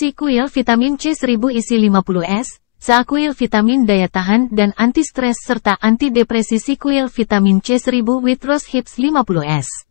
Sequil Vitamin C1000 isi 50S, Sequil Vitamin Daya Tahan dan Anti Stres serta Anti Depresi Sequil Vitamin C1000 with Rose Hips 50S.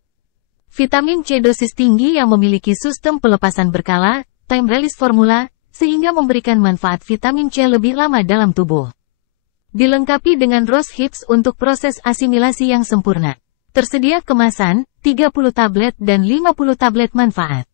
Vitamin C dosis tinggi yang memiliki sistem pelepasan berkala, time release formula, sehingga memberikan manfaat vitamin C lebih lama dalam tubuh. Dilengkapi dengan Rose Hips untuk proses asimilasi yang sempurna. Tersedia kemasan, 30 tablet dan 50 tablet manfaat.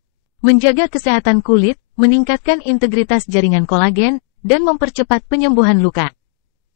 Menjaga kesehatan kulit, meningkatkan integritas jaringan kolagen, dan mempercepat penyembuhan luka.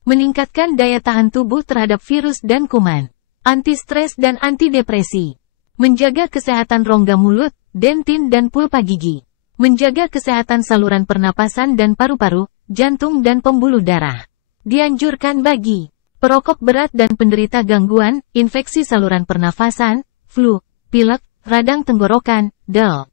Meningkatkan daya tahan tubuh terhadap virus dan kuman. Anti-stres dan anti-depresi. Menjaga kesehatan rongga mulut, dentin dan pulpa gigi. Menjaga kesehatan saluran pernapasan dan paru-paru, jantung dan pembuluh darah. Dianjurkan bagi perokok berat dan penderita gangguan, infeksi saluran pernafasan, flu, pilek, radang tenggorokan, DEL.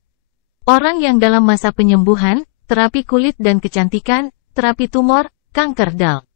Orang yang dalam masa penyembuhan, terapi kulit dan kecantikan, terapi tumor, kanker DEL.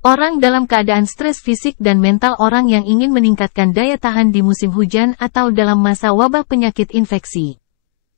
Orang dalam keadaan stres fisik dan mental orang yang ingin meningkatkan daya tahan di musim hujan atau dalam masa wabah penyakit infeksi.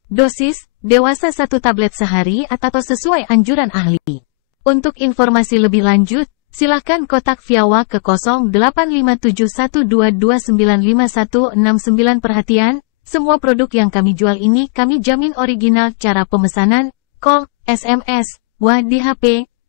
Dosis, dewasa satu tablet sehari atau sesuai anjuran ahli. Untuk informasi lebih lanjut, silakan kontak Viawa ke 085712295169 perhatian, semua produk yang kami jual ini kami jamin original cara pemesanan, call, SMS, WA di HP,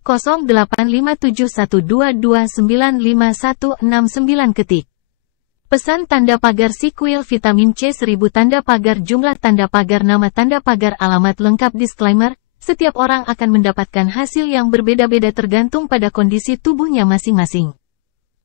085712295169 ketik. Pesan tanda pagar Sequel Vitamin C 1000 tanda pagar jumlah tanda pagar nama tanda pagar alamat lengkap disclaimer, setiap orang akan mendapatkan hasil yang berbeda-beda tergantung pada kondisi tubuhnya masing-masing.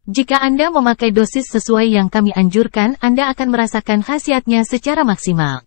Jika Anda memakai dosis sesuai yang kami anjurkan, Anda akan merasakan khasiatnya secara maksimal.